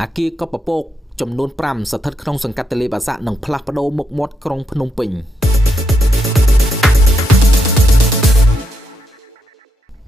អាគារកប់ពពកចំនួន5ស្ថិតក្នុងសង្កាត់ទលេបាសាក់និងផ្លាស់ប្ដូរមុខមាត់ក្រុងភ្នំពេញ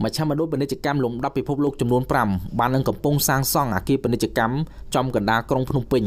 មជ្ឈមណ្ឌលពាណិជ្ជកម្មលំដាប់ពិភពលោកចំនួន5បាននឹងកំពុងសាងសង់អគារពាណិជ្ជកម្មចំកណ្ដាលក្រុងភ្នំពេញ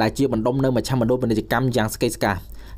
ដែលជាបណ្ដុំនៅមជ្ឈមណ្ឌលពាណិជ្ជកម្មយ៉ាងស្កេស្កា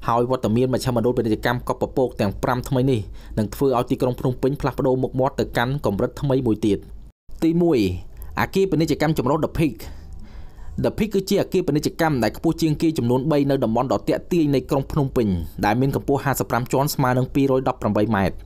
ហើយវត្តមានមជ្ឈមណ្ឌលពាណិជ្ជកម្មកប់ពពកទាំង5ថ្មីនេះនឹងធ្វើឲ្យទីក្រុងភ្នំពេញផ្លាស់ប្ដូរមុខមាត់ទៅកាន់កម្រិតថ្មីមួយទៀតទី1អគារពាណិជ្ជកម្មចម្រុះ The Peak The Peak គឺជាអគារពាណិជ្ជកម្មដែលខ្ពស់ជាងគេចំនួន3នៅតំបន់ដ៏ទាក់ទាញនៃក្រុងភ្នំពេញដែលមានកម្ពស់55ជាន់ស្មើនឹង218ម៉ែត្រ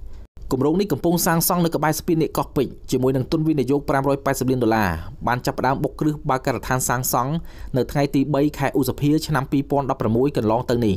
គម្រោងនេះកំពុងសាងសង់នៅក្បែរស្ពាននេះកោះពេជ្រជាមួយនឹងទុនវិនិយោគ580លានដុល្លារបានចាប់ផ្ដើមបុកគ្រឹះបើកការដ្ឋានសាងសង់នៅថ្ងៃទី3ខែឧសភាឆ្នាំ2016កន្លងទៅនេះ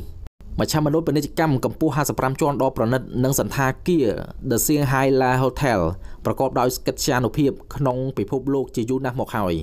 មជ្ឈមណ្ឌលពាណិជ្ជកម្មកម្ពស់55ជាន់ដ៏ប្រណិតនិងសន្តាគារ The Shanghai La Hotel ប្រកបដោយកិត្យានុភាពក្នុងពិភពលោកជាយូរណាស់មកហើយ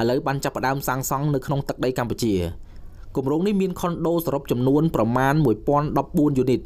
ឥឡូវបានចាប់ផ្ដើមសាងសង់នៅក្នុងទឹកដីកម្ពុជាគម្រោងនេះមានខុនដូសរុបចំនួនប្រមាណ1014យូនីត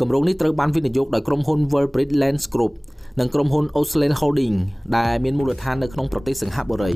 គម្រោងនេះត្រូវបានវិនិយោគដោយក្រុមហ៊ុន World Bridge Lands Group និងក្រុមហ៊ុន Osland Holding ដែលមានមូលដ្ឋាននៅក្នុងប្រទេសសិង្ហបុរី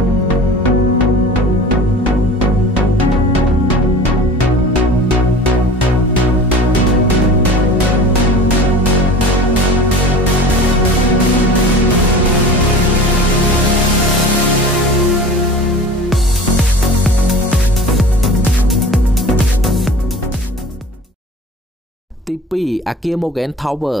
2អគារ Morgan Tower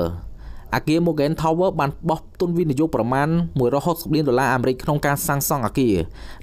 អគារ Morgan Tower បានបោះទុនវិនិយោគប្រមាណ160លានដុល្លារអាមេរិកក្នុងការសាងសង់អគារ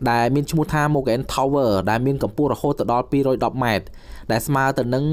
ដែលមានឈ្មោះថា Morgan Tower ដែលមានកម្ពស់រហូតដល់210ម៉ែត្រដែលស្មើទៅនឹង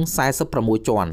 46ជាន់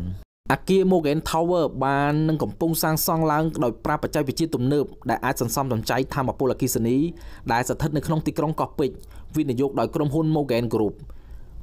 អគារ Morgan Tower បាននឹងកំពុងសាងសង់ឡើងដោយប្រើបច្ចេកវិទ្យាទំនើបដែលអាចសន្សំសំចៃធម្មពលអគ្គិសនីដែលស្ថិតនៅក្នុងទីក្រុងកោះពេជ្រវិនិយោគដោយក្រុមហ៊ុន Morgan Group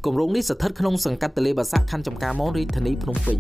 គម្រោងនេះស្ថិតក្នុងសង្កាត់ទលេបាសាក់ខណ្ឌចំការមនរាជធានីភ្នំពេញ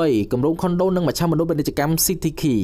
3គម្រោងខុនដូនិងមជ្ឈមណ្ឌលពាណិជ្ជកម្ម City Key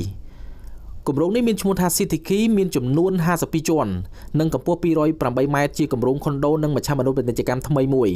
គម្រោងនេះមានឈ្មោះថា City Key មានចំនួន52ជាន់និងកម្ពស់208ម៉ែត្រជាគម្រោងខុនដូនិងមជ្ឈមណ្ឌលពាណិជ្ជកម្មថ្មីមួយ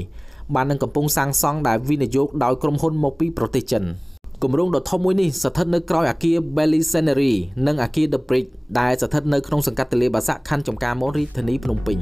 បាននឹងកំពុងសាងសង់ដែលវិនិយោគដោយក្រុមហ៊ុនមកពីប្រទេសចិនគម្រោងដ៏ធំមួយនេះស្ថិតនៅក្រោយអគារ Belly Scenery និងអគារ The Bridge ដែលស្ថិតនៅក្នុងសង្កាត់ទលេបាសាក់ខណ្ឌចំការមនរាជធានីភ្នំពេញ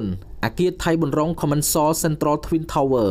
4អគារថៃប៊ុនរង Common Sol Central Twin Tower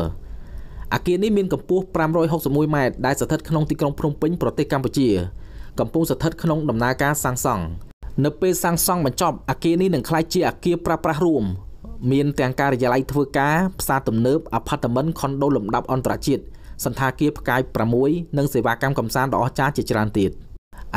អគារនេះមានកម្ពស់561ម៉ែត្រដែលស្ថិតក្នុងទីក្រុងភ្នំពេញប្រទេសកម្ពុជា កំពុងស្ថិតក្នុងដំណើរការសាងសង់នៅពេលសាងសង់បញ្ចប់អគារនេះនឹងក្លាយជាអគារប្រើប្រាស់រួមមានទាំងការិយាល័យធ្វើការផ្សារទំនើបអាផាតមិនខុនដូលំដាប់អន្តរជាតិសន្តាគារផ្កាយ6និងសេវាកម្មកំសាន្តដ៏អស្ចារ្យជាច្រើនទៀត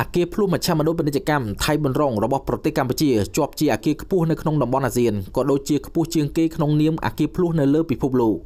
អគារភ្លុះមជ្ឈមណ្ឌលពាណិជ្ជកម្មថៃប៊ុនរងរបស់ប្រទេសកម្ពុជាជាប់ជាអគារខ្ពស់នៅក្នុងតំបន់អាស៊ានក៏ដូចជាខ្ពស់ជាងគេក្នុងនាមអគារភ្លុះនៅលើពិភពលោក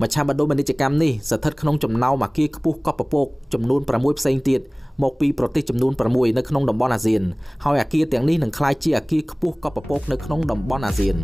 មជ្ឈមណ្ឌលពាណិជ្ជកម្មនេះស្ថិតក្នុងចំណោមអគារខ្ពស់កប់ពពកចំនួន6ផ្សេងទៀតមកពីប្រទេសចំនួន6នៅក្នុងតំបន់អាស៊ានហើយអគារទាំងនេះនឹងក្លាយជាអគារខ្ពស់កប់ពពកនៅក្នុងតំបន់អាស៊ាន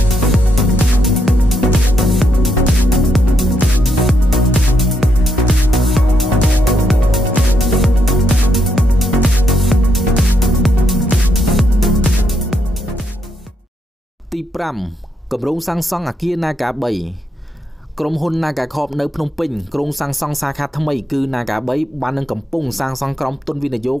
5គម្រោងសាងសង់អគារ Naga 3ក្រុមហ៊ុន Naga Corp នៅភ្នំពេញក្រុងសាងសង់សាខាថ្មីគឺ Naga 3បាននឹងកំពុងសាងសង់ក្រុមទុនវិនិយោគ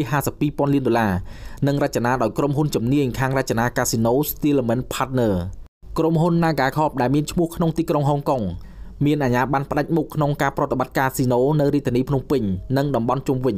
3.52ពាន់លានដុល្លារនិងរចនាដោយក្រុមហ៊ុនជំនាញខាងរចនាកាស៊ីណូ Stillman Partner ក្រុមហ៊ុន Naga Corp ដែលមានឈ្មោះក្នុងទីក្រុងហុងកុងមានអាជ្ញាប័ណ្ណផ្ដាច់មុខក្នុងការប្រតិបត្តិកាស៊ីណូនៅរាជធានីភ្នំពេញនិងតំបន់ជុំវិញ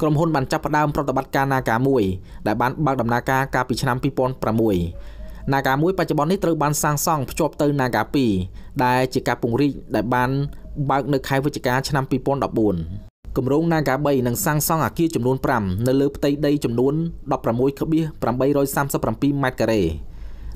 ក្រុមហ៊ុនបានចាប់ផ្ដើមប្រតិបត្តិការ Naga 1ដែលបានបើកដំណើរការកាលពីឆ្នាំ2006 Naga 1បច្ចុប្បន្ននេះត្រូវបានសាងសង់ភ្ជាប់ទៅ Naga 2ដែលជាការពង្រីកដែលបានបើកនៅខែវិច្ឆិកាឆ្នាំ2014គម្រោង Naga 3នឹងសាងសង់អគារចំនួន5នៅលើផ្ទៃដីចំនួន16.837ម៉ែត្រការ៉េ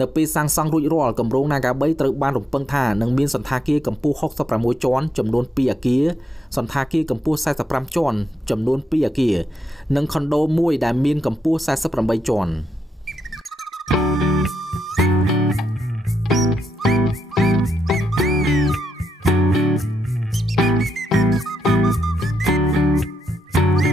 នៅពេលសាងសង់រួចរាល់គម្រោង Naga 3ត្រូវបានរំពឹងថានឹងមានសន្តាគារកម្ពស់66ជាន់ចំនួន2អគារសន្តាគារកម្ពស់45ជាន់ចំនួន2អគារនិងខុនដូមួយដែលមានកម្ពស់48ជាន់។